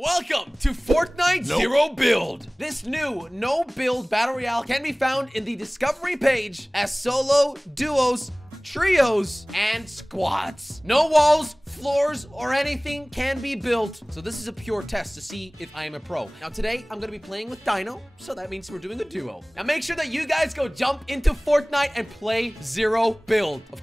Welcome to Fortnite Zero Build. This new no build battle royale can be found in the discovery page as solo, duos, trios, and squads. No walls, floors, or anything can be built. So this is a pure test to see if I am a pro. Now today, I'm gonna be playing with Dino, so that means we're doing a duo. Now make sure that you guys go jump into Fortnite and play Zero Build. Of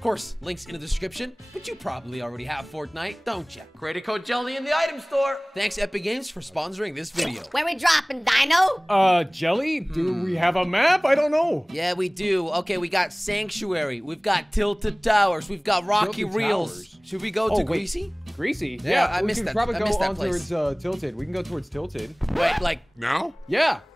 course, links in the description, but you probably already have Fortnite, don't you? Creator code Jelly in the item store. Thanks Epic Games for sponsoring this video. Where we dropping, Dino? Uh, Jelly? Do Hmm. we have a map? I don't know. Yeah, we do. Okay, we got Sanctuary. We've got Tilted Towers. We've got Rocky Tilted Reels. Towers. Should we go Oh, to wait. Greasy? Greasy. Yeah, I we missed that- probably I go missed that on place. towards uh, Tilted. We can go towards Tilted. Wait, like, Now? Yeah.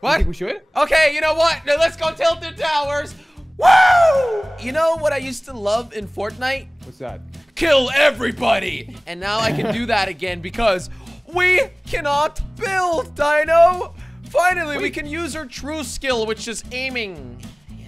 What? You think we should? okay, you know what? Now let's go Tilted Towers. Woo! You know what I used to love in Fortnite? What's that? Kill everybody. And now I can do that again because we cannot build, Dino. Finally, we can use our true skill, which is aiming. Yeah.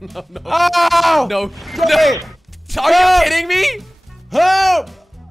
no, no. Oh! No. Jelly! no. Are you Ah! kidding me? Help!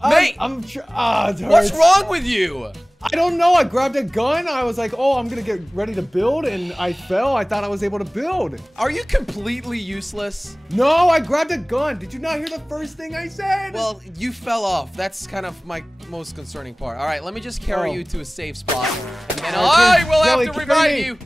Mate! I'm, I'm tr- ah, What's wrong with you? I don't know. I grabbed a gun. I was like, oh, I'm gonna get ready to build, and I fell. I thought I was able to build. Are you completely useless? No, I grabbed a gun. Did you not hear the first thing I said? Well, you fell off. That's kind of my most concerning part. All right, let me just carry Oh. you to a safe spot, and then I will have to revive you.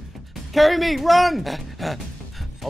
carry me, run!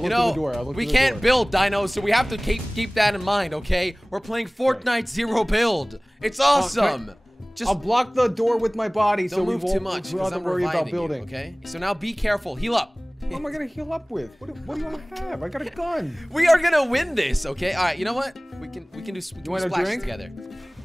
You know, the door. I'll look we can't build Dino, so we have to keep keep that in mind, okay? We're playing Fortnite Zero Build. It's awesome. Just I'll block the door with my body so don't we move won't too much we don't have to worry about reviving you, building. okay? So now be careful. Heal up. What am I gonna heal up with? What do, what do you want to have? I got a gun. We are gonna win this, okay? All right, you know what? We can we can do, we can do want a splashes drink? together.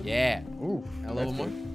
Yeah. Ooh, A little more. good.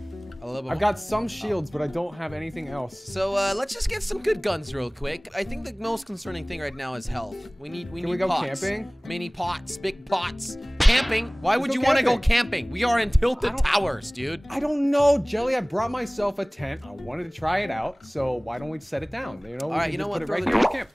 A little bit I've got some shields, but I don't have anything else. So uh, let's just get some good guns real quick. I think the most concerning thing right now is health. We need we Can need we go pots. camping? Mini pots, big pots. Camping? Why would you want to go camping. We are in Tilted Towers, dude. I don't know, Jelly. I brought myself a tent. I wanted to try it out, so why don't we set it down? You know, All right, you know what? Throw right the here in the tent.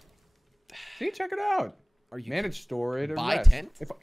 camp. See, check it out. Are you Manage, store it, or buy rest. tent? If, I-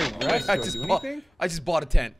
if I rest, I just do bought, anything? I just bought a tent.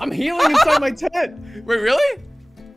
I'm healing inside my tent. Wait, really?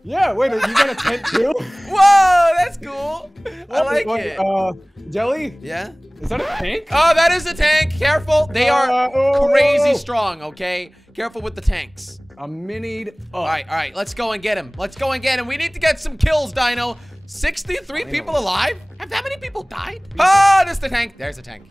Yeah, wait, you got a tent too? Whoa, that's cool. I like Wait, it. Uh, Jelly, Yeah. is that a tank? Oh, that is a tank. Careful. They are Uh, oh. crazy strong, okay? Careful with the tanks. A minied up. All right, all right. Let's go and get him. Let's go and get him. We need to get some kills, Dino. 63 people alive? Have that many people died? Ah, there's the tank. There's the tank.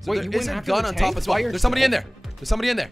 So Wait, there you is a gun on top as well. There's somebody in there. There's somebody in there.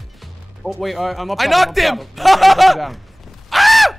Oh wait, uh, I'm up. I top, knocked I'm him. up top. I'm trying to take down. Ah!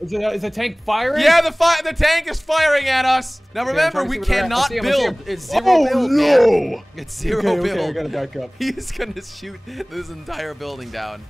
Is, it, is the tank firing? Yeah, the fi the tank is firing at us. Now Okay, remember, trying we see where they're at. I cannot see 'em, I see 'em. build. It's zero oh, build, no. man. It's zero okay, build. Okay, I gotta back up. He's gonna shoot this entire building down.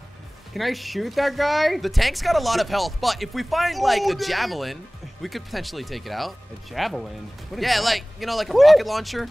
Can I shoot that guy? The tank's got a lot of health, but if we find like Oh, a dude. javelin, we could potentially take it out. A javelin. What is Yeah, that? like you know, like a Woo! rocket launcher.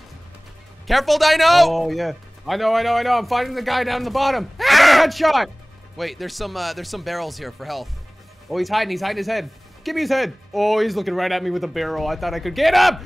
Careful, Dino! Oh yeah. I know, I know, I know. I'm fighting the guy down the bottom. I got a headshot. Wait, there's some uh, there's some barrels here for health. Oh, he's hiding. He's hiding his head. Give me his head. Oh, he's looking right at me with a barrel. I thought I could get him.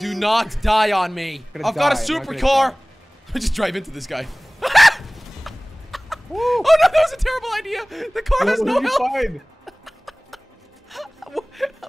Do not die on me. I've got a die, not gonna supercar. I just drive into this guy. Oh no, that was a terrible idea. The car has no health.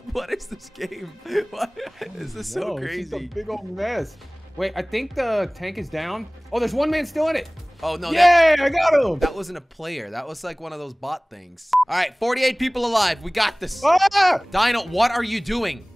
What is this game? What is this so No, it's just a big old mess. Wait, I think the tank is down. Oh, there's one man still in it. Oh no, Yay, I got him. that wasn't a player. That was like one of those bot things. All right, 48 people alive. We got this. Ah! Dino, what are you doing?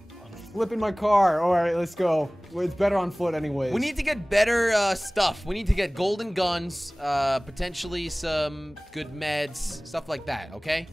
Flipping my car. All right, let's go. It's better on foot anyways. We need to get better uh, stuff. We need to get golden guns, uh, potentially some good meds, stuff like that, okay?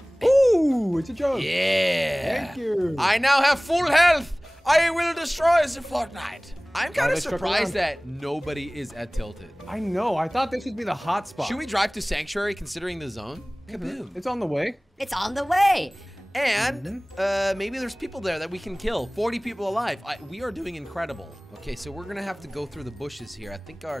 Ooh, it's a joke. Yeah. Thank you. I now have full health. I will destroy the Fortnite. I'm kind of surprised that nobody is at Tilted. I know. I thought this would be the hot spot. Should we drive to Sanctuary considering the zone? Kaboom. It's on the way. It's on the way. And uh, maybe there's people there that we can kill. 40 people alive. I, we are doing incredible. Okay, so we're going to have to go through the bushes here. I think our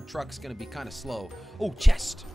truck's going to be kind of slow. Oh, chest.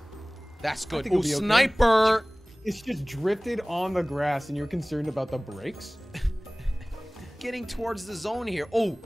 That's good. Oh, it'll okay. sniper. It's just drifted on the grass, and you're concerned about the brakes. Getting towards the zone here. Oh,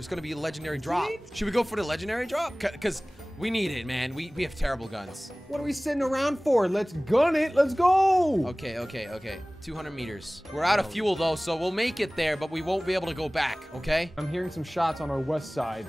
there's going to be a legendary drop. Should we go for the legendary drop? Because We need it, man. We, we have terrible guns. What are we sitting around for? Let's gun it. Let's go. Okay, okay, okay. 200 meters. We're out of oh. fuel, though, so we'll make it there, but we won't be able to go back, okay? I'm hearing some shots on our west side.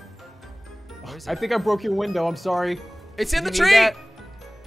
I think I broke your window. I'm sorry. It's in You the tree!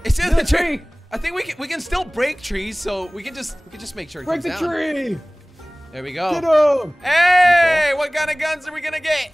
It's in In the the tree! tree! I think we can, we can still break trees, so we can just we can just make sure it Break the down. tree. There we go. Get him. Hey! What kind of guns are we gonna get?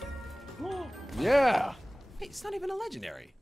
Yeah. Hey, it's not even a legendary.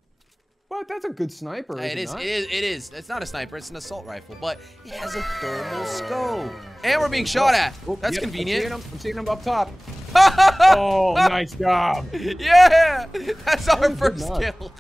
But that's a good sniper. it is, it is, it is. It's not a sniper, it's an assault rifle, but it has a thermal scope. And we're being shot at. Oh, That's yep, I'm seeing convenient. him. I'm seeing him up top. oh, nice job. yeah! That's our Oh, first kill.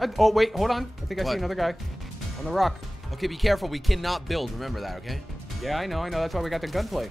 I- oh, wait. Hold on. I think I What? see another guy on the rock. Okay, be careful. We cannot build. Remember that, okay? Yeah, I know. I know. That's why we got the gunplay.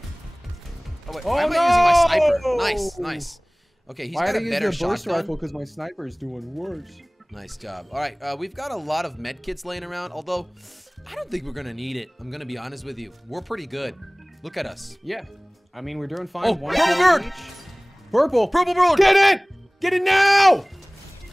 Oh, wait. Oh, why am I using my sniper? no! Nice, nice. Okay, he's Why got did a I better use the burst shotgun. rifle? Because my sniper is doing worse. Nice job. All right, uh, we've got a lot of med kits laying around, although I don't think we're going to need it. I'm going to be honest with you. We're pretty good. Look at us. Yeah. I mean, we're doing fine. Oh, One purple bird! each. Purple. Purple bird! Get it! Get it now!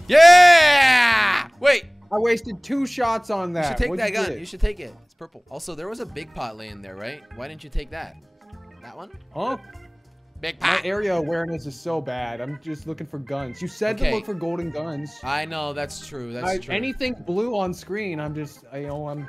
Yeah! Wait, I wasted two shots on that. you should take What'd that you gun. You should take it. It's purple. Also, there was a big pot laying there, right? Why didn't you take that? That one? Huh? Big pot. My area awareness is so bad. I'm just looking for guns. You said Okay. to look for golden guns. I know, that's true. That's I, true. anything blue on screen, I'm just, I you know, I'm.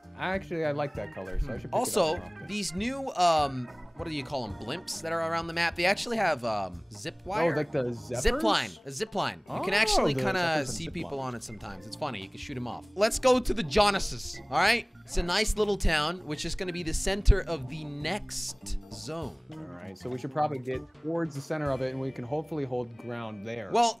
Actually, I like that color, so I should. Pick it up Also, these new, um, what do you call them? Blimps that are around the map. They actually have um, zip wire. oh, like the zippers? Zip line, a zip line. You can Oh, actually kind of see people lines. on it sometimes. It's funny. You can shoot them off. Let's go to the Joneses. All right. It's a nice little town, which is going to be the center of the next zone. All right, so we should probably get towards the center of it, and we can hopefully hold ground there. Well,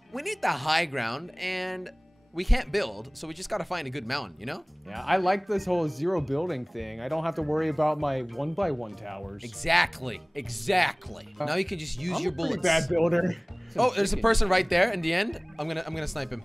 we need the high ground, and we can't build, so we just got to find a good mountain. You know? yeah, I like this whole zero building thing. I don't have to worry about my one by one towers. Exactly. Exactly. now you can just use I'm your a bullets. bad builder. Oh, there's a person right there in the end. I'm gonna, I'm gonna snipe him.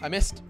I missed.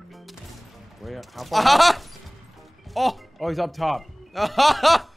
Where, how far? Ah! Oh. Oh, he's up top.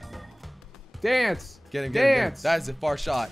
Dance. Get him, get him, get him. Dance. That is a far shot.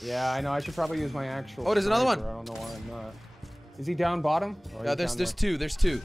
Yeah, I know. I should probably use my actual. Oh, there's another one. I don't know why I'm not. Is he down bottom? Or Yeah, there's there's low? two. There's two.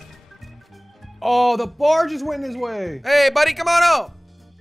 Oh, the bar just went his way. Hey, buddy, come on out.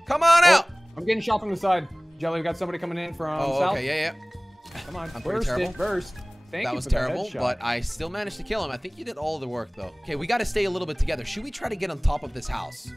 Come on Oh, out. I'm getting shot from the side. Jelly, we got somebody coming in from Oh, south. okay, yeah, yeah. Come on, I'm pretty burst terrible. it, burst. Thank that you was terrible, headshot. but I still managed to kill him. I think you did all the work, though. Okay, we got to stay a little bit together. Should we try to get on top of this house?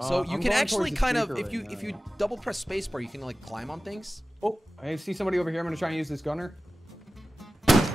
so Uh, you I'm can actually kind of, if you right if now. you double press spacebar, you can like climb on things. Oh, I see somebody over here. I'm gonna try and use this gunner.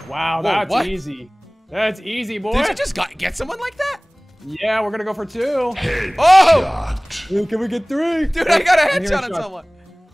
Wow, Whoa, that's what? easy. That's easy, boy. Did you just got, get someone like that? Yeah, we're gonna go for two. Oh, Ooh, can we get three? dude, I got a I'm headshot on shots. someone.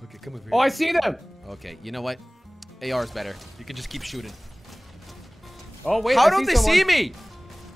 Okay, come over here. Oh, I see them. Okay, you know what? AR is better. You can just keep shooting. Oh wait, How I don't see they see me?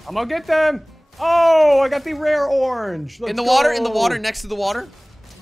I'm gonna get them. Oh, I got the rare orange. in Let's the water, in the water, next to the water.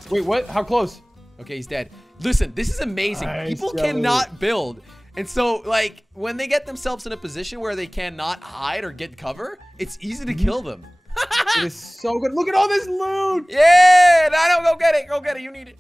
Wait, what? How close? Okay, he's dead. Listen, this is amazing. Nice, People Joey. cannot build. And so, like, when they get themselves in a position where they cannot hide or get cover, it's easy to mm-hmm. kill them. It is so good. Look at all this loot. yeah, Dino, go get it. Go get it. You need it.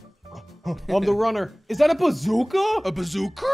Oh, I'm the runner. Is that a bazooka? A bazooka?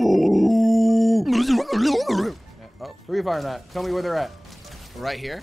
Ooh. Oh, Who are you firing at? Tell me where they're at. right here.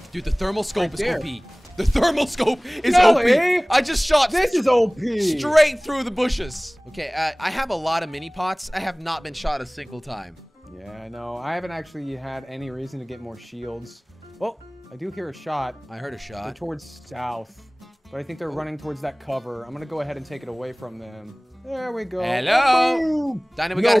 Dude, the thermal scope Right is there. OP. The thermal scope is Jelly. OP. I just shot This is OP. straight through the bushes. Okay, uh, I have a lot of mini pots. I have not been shot a single time. Yeah, I know. I haven't actually had any reason to get more shields. Oh, I do hear a shot. I heard a shot. They're shot. towards south. But I think Oh. they're running towards that cover. I'm gonna go ahead and take it away from them. There we go. Hello? Boom. Dino, we No gotta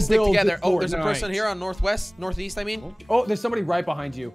stick together. Oh, there's a person here on northwest, northeast, I mean. Oh, there's somebody right behind you.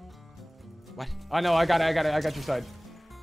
What? I know. I got it. I got it. I got your side.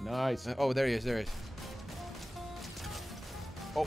Nice. Uh, oh, there he is. There he is. Oh.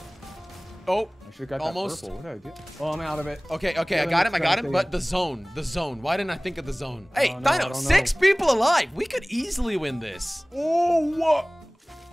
Oh. I should have got almost. that purple. What did I do? Oh, I'm out of it. Okay, okay, Yeah, I got him, I got him, but the zone, the zone. Why didn't I think of the zone? Hey, don't know, I Dino, six know. people alive. We could easily win this. Oh, what?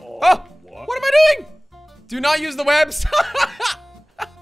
Oh, what what am I doing? Do not use the webs.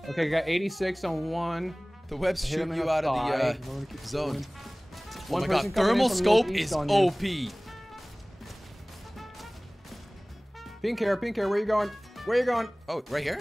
Okay, I got 86 on one. the webs Hit shoot you the out of the uh, thigh. We're gonna keep zone. going. Oh One my god, thermal scope northeast is OP. you. Pink hair, pink hair. Where you going? Where you going? Oh, right here?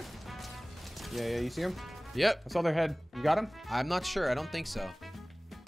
Yeah, yeah. You see him? Yep. I saw their head. You got him? I'm not sure. I don't think so.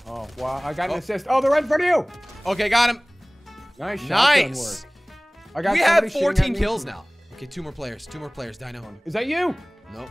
Oh, wow. I got an Oh. assist. Oh, they're right in front of you. Okay, got him. Nice Nice. I got We have 14 kills now. Okay, two more players. Two more players. Dino. Is that you? Nope.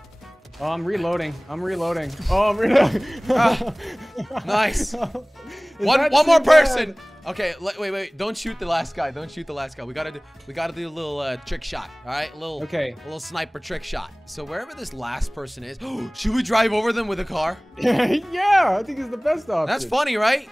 Oh, I'm reloading. I'm reloading. Oh, I'm reloading. Ah, nice. One, one more bad? person. Okay, wait, wait. Don't shoot the last guy. Don't shoot the last guy. We gotta do. We gotta do a little uh, trick shot. All right, a little. Okay. A little sniper trick shot. So wherever this last person is, should we drive over them with a car? yeah, I think it's the best option. That's funny, right?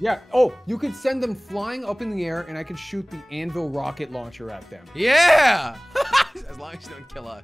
Yeah. Oh, you could send them flying up in the air, and I could shoot the anvil rocket launcher at them. Yeah. as long as you don't kill us.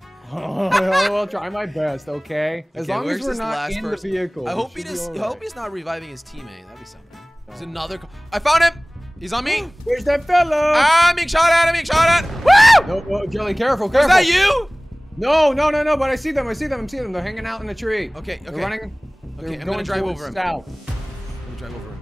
oh, I'll try my best, okay? As Okay, long as we're not in person? the vehicle. I hope he just. I hope he's not reviving his teammate. That'd be something. There's another. I found him. He's on me. Where's that fella? Ah, I'm being shot at. I'm being shot at. Woo! no, no, Jelly, careful, careful. Is that you? No, no, no, no, but I see them. I see them. I'm seeing them. They're hanging out in the tree. Okay, They're okay. running. They're Okay, I'm going gonna drive over him. South. Let me drive over him.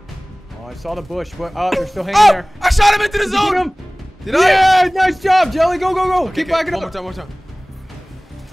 Oh, I saw the bush, but uh, they're still hanging Oh! there. I shot him into the zone. him? Did I? Yeah, nice job, Jelly. Go, go, go. Okay, Keep okay, backing one up. more time. One more time.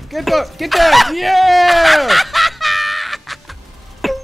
Get the, get that. Yeah.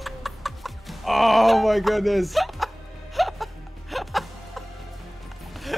oh my goodness.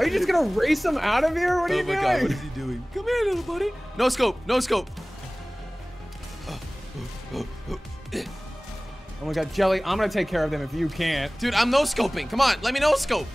Are you just gonna race him out of here? What are Oh you my doing? god, what is he doing? Come here, little buddy. No scope. No scope. Oh my god, Jelly, I'm gonna take care of them if you can't. Dude, I'm no scoping. Come on, let me no scope.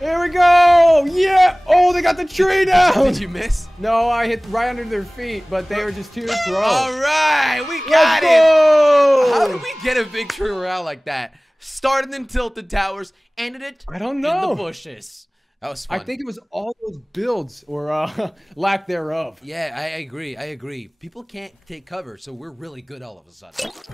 Here we go! Yeah! Oh, they got the tree down! Did you miss? No, I hit right under their feet, but they were just too pro. All right, we Let's got it. go! How did we get a victory royale like that? Started in Tilted Towers, ended it I don't in the bushes. That was fun. I think it was all those builds or uh, lack thereof. Yeah, I agree. I agree. People can't take cover, so we're really good all of a sudden.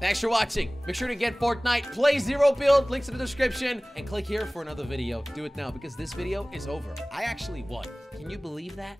Thanks for watching. Make sure to get Fortnite, play Zero Build, links in the description, and click here for another video. Do it now because this video is over. I actually won. Can you believe that?